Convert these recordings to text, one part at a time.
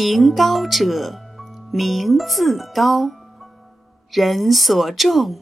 行高者，名自高。人所重，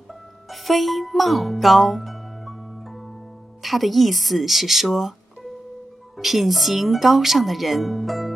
非貌高。他的意思是说，品行高尚的人，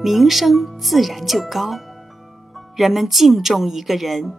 名声自然就高。人们敬重一个人，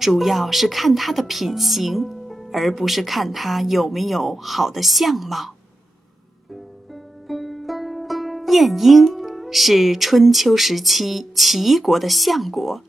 主要是看他的品行，而不是看他有没有好的相貌。晏婴是春秋时期齐国的相国，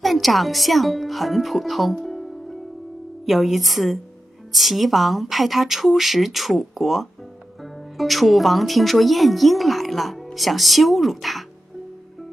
但长相很普通。有一次，齐王派他出使楚国，楚王听说晏婴来了，想羞辱他，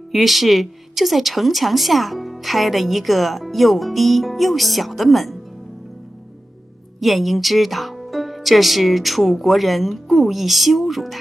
于是就在城墙下开了一个又低又小的门。晏婴知道这是楚国人故意羞辱他，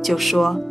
就说：“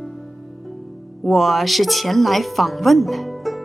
我是前来访问的，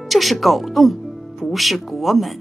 这是狗洞，不是国门。”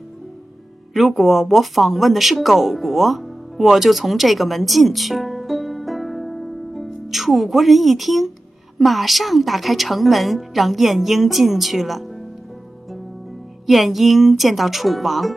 如果我访问的是狗国，我就从这个门进去。楚国人一听，马上打开城门，让晏婴进去了。晏婴见到楚王，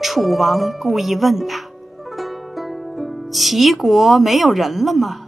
楚王故意问他：“齐国没有人了吗？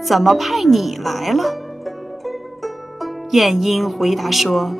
怎么派你来了？”晏婴回答说。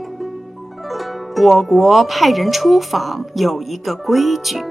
我国派人出访有一个规矩，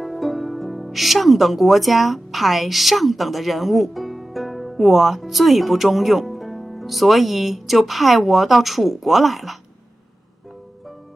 上等国家派上等的人物，我最不中用，所以就派我到楚国来了。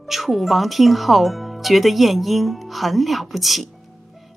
楚王听后觉得晏婴很了不起，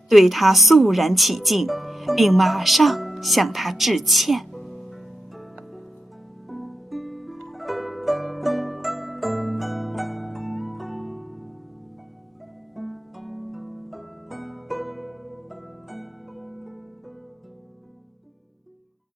对他肃然起敬，并马上向他致歉。